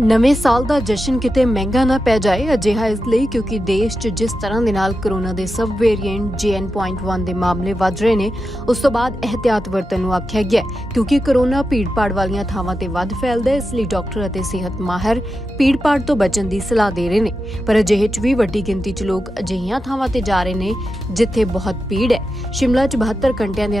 ਨਵੇਂ ਸਾਲ ਦਾ ਜਸ਼ਨ ਕਿਤੇ ਮਹਿੰਗਾ ਨਾ ਪੈ ਜਾਏ ਅਜਿਹਾ ਇਸ ਲਈ ਕਿਉਂਕਿ ਦੇਸ਼ 'ਚ ਜਿਸ ਤਰ੍ਹਾਂ ਦੇ ਨਾਲ ਕਰੋਨਾ ਦੇ ਸਬ ਵੇਰੀਐਂਟ JN.1 ਦੇ ਮਾਮਲੇ ਵੱਧ ਰਹੇ ਨੇ, ਉਸ ਤੋਂ ਬਾਅਦ ਇਹਤਿਆਤ ਵਰਤਣ ਨੂੰ ਆਖਿਆ ਗਿਆ ਕਿਉਂਕਿ ਕਰੋਨਾ ਭੀੜ-ਭਾੜ ਵਾਲੀਆਂ ਥਾਵਾਂ ਤੇ ਵੱਧ ਫੈਲਦਾ ਹੈ, ਇਸ ਲਈ ਡਾਕਟਰ ਅਤੇ ਸਿਹਤ ਮਾਹਰ ਭੀੜ-ਭਾੜ ਤੋਂ ਬਚਣ ਦੀ ਸਲਾਹ ਦੇ ਰਹੇ ਨੇ। ਪਰ ਅਜਿਹੇ 'ਚ ਵੀ ਵੱਡੀ ਗਿਣਤੀ 'ਚ ਲੋਕ ਅਜਿਹੀਆਂ ਥਾਵਾਂ ਤੇ ਜਾ ਰਹੇ ਨੇ ਜਿੱਥੇ ਬਹੁਤ ਭੀੜ ਹੈ। ਸ਼ਿਮਲਾ 'ਚ 72 ਘੰਟਿਆਂ ਦੇ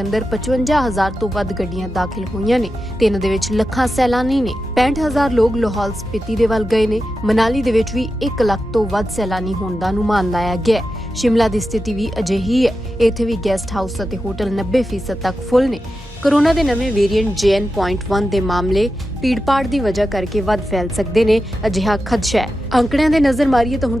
ਅੰਦਰ 55000 ਤੋਂ ਵੱਧ ਗੱਡੀਆਂ ਦਾਖਲ ਹੋਈਆਂ ਨੇ ਤੇ ਇਹਨਾਂ ਦੇ ਵਿੱਚ ਲੱਖਾਂ ਸੈਲਾਨੀ ਨੇ। 65000 ਲੋਕ ਲਾਹੌਲ ਸਪੀਤੀ ਦੇ ਵੱਲ ਗਏ ਨੇ। ਮਨਾਲੀ ਦੇ ਵਿੱਚ ਵੀ 1 ਲੱਖ ਤੋਂ ਵੱਧ ਸੈਲਾਨੀ ਹੋਣ ਦਾ ਅਨੁਮਾਨ ਲਾਇਆ ਗਿਆ ਹੈ। ਸ਼ਿਮਲਾ ਦੀ ਸਥਿਤੀ ਵੀ ਅਜਿਹੀ ਹੈ। ਇੱਥੇ ਵੀ ਗੈਸਟ ਹਾਊਸ ਅਤੇ ਹੋਟਲ 90% ਤੱਕ ਫੁੱਲ ਨੇ। ਕਰੋਨਾ ਦੇ ਨਵੇਂ ਵੇਰੀਐਂਟ JN.1 ਦੇ ਮਾਮਲੇ ਪੀੜਪਾੜ ਦੀ ਵਜ੍ਹਾ ਕਰਕੇ ਵੱਧ ਫੈਲ ਸਕਦੇ ਨੇ, ਅਜਿਹਾ ਖਦਸ਼ਾ ਹੈ। ਅੰਕੜਿਆਂ ਦੇ ਨਜ਼ਰ ਮਾਰੀਏ ਤਾਂ ਹੁਣ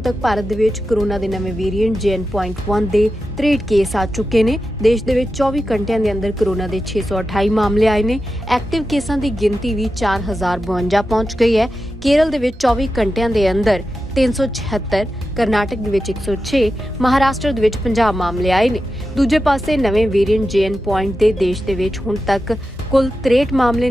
ਤੱਕ ਭਾਰਤ ਦੇ ਵਿੱਚ ਕਰੋਨਾ ਦੇ ਨਵੇਂ ਵੇਰੀਐਂਟ JN.1 ਦੇ 63 ਕੇਸ ਆ ਚੁੱਕੇ ਨੇ। ਦੇਸ਼ ਦੇ ਵਿੱਚ 24 ਘੰਟਿਆਂ ਦੇ ਅੰਦਰ ਕੋਰੋਨਾ ਦੇ 628 ਮਾਮਲੇ ਆਏ ਨੇ। ਐਕਟਿਵ ਕੇਸਾਂ ਦੀ ਗਿਣਤੀ ਵੀ 4052 ਪਹੁੰਚ ਗਈ ਹੈ। ਕੇਰਲ ਦੇ ਵਿੱਚ 24 ਘੰਟਿਆਂ ਦੇ ਅੰਦਰ 376 ਕਰਨਾਟਕ ਦੇ ਵਿੱਚ 106 ਮਹਾਰਾਸ਼ਟਰ ਦੇ ਵਿੱਚ 50 ਮਾਮਲੇ ਆਏ ਨੇ। ਦੂਜੇ ਪਾਸੇ ਨਵੇਂ ਵੇਰੀਐਂਟ JN ਪੁਆਇੰਟ ਦੇ ਦੇਸ਼ ਦੇ ਵਿੱਚ ਹੁਣ ਤੱਕ ਕੁੱਲ 63 ਮਾਮਲੇ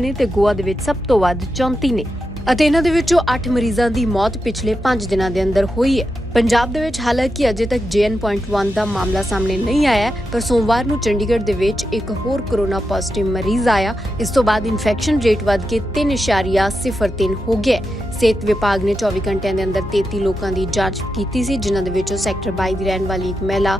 ਨੇ ਤੇ ਗੋਆ ਦੇ ਵਿੱਚ ਸਭ ਤੋਂ ਵੱਧ 34 ਨੇ। ਅਤੇ ਇਹਨਾਂ ਦੇ ਵਿੱਚੋਂ 8 ਮਰੀਜ਼ਾਂ ਦੀ ਮੌਤ ਪਿਛਲੇ 5 ਦਿਨਾਂ ਦੇ ਅੰਦਰ ਹੋਈ ਹੈ। ਪੰਜਾਬ ਦੇ ਵਿੱਚ ਹਾਲਾਂਕਿ ਅਜੇ ਤੱਕ JN.1 ਦਾ ਮਾਮਲਾ ਸਾਹਮਣੇ ਨਹੀਂ ਆਇਆ, ਪਰ ਸੋਮਵਾਰ ਨੂੰ ਚੰਡੀਗੜ੍ਹ ਦੇ ਵਿੱਚ ਇੱਕ ਹੋਰ ਕਰੋਨਾ ਪੋਜ਼ਿਟਿਵ ਮਰੀਜ਼ ਆਇਆ। ਇਸ ਤੋਂ ਬਾਅਦ ਇਨਫੈਕਸ਼ਨ ਰੇਟ ਵੱਧ ਕੇ 3.03 ਹੋ ਗਿਆ ਸਿਹਤ ਵਿਭਾਗ ਨੇ 24 ਘੰਟਿਆਂ ਦੇ ਅੰਦਰ 33 ਲੋਕਾਂ ਦੀ ਜਾਂਚ ਕੀਤੀ ਸੀ, ਜਿਨ੍ਹਾਂ ਦੇ ਵਿੱਚੋਂ ਸੈਕਟਰ 22 ਦੀ ਰਹਿਣ ਵਾਲੀ ਇੱਕ ਮਹਿਲਾ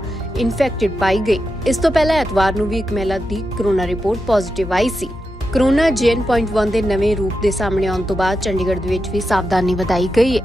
ਇਨਫੈਕਟਡ ਪਾਈ ਗਈ। ਇਸ ਤੋਂ ਪਹਿਲਾਂ ਐਤਵਾਰ ਨੂੰ ਵੀ ਇੱਕ ਮਹਿਲਾ ਦੀ ਕੋਰੋਨਾ ਰਿਪੋਰਟ ਪੋਜ਼ਿਟਿਵ ਆਈ ਸੀ। ਕਰੋਨਾ JN.1 ਦੇ ਨਵੇਂ ਰੂਪ ਦੇ ਸਾਹਮਣੇ ਆਉਣ ਤੋਂ ਬਾਅਦ ਚੰਡੀਗੜ੍ਹ ਦੇ ਵਿੱਚ ਵੀ ਸਾਵਧਾਨੀ ਵਧਾਈ ਗਈ ਹੈ।